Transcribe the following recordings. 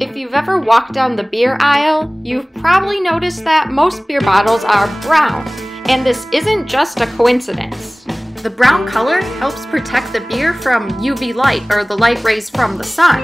If you've ever walked down the beer aisle, you've probably noticed that most beer bottles are brown, and this isn't just a coincidence. The brown color helps protect the beer from UV light or the light rays from the sun.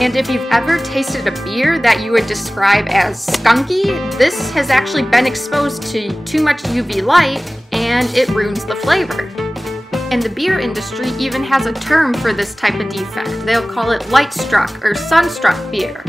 And if you've ever tasted a beer that you would describe as skunky, this has actually been exposed to too much UV light and it ruins the flavor. And the beer industry even has a term for this type of defect. They'll call it light struck or sunstruck beer.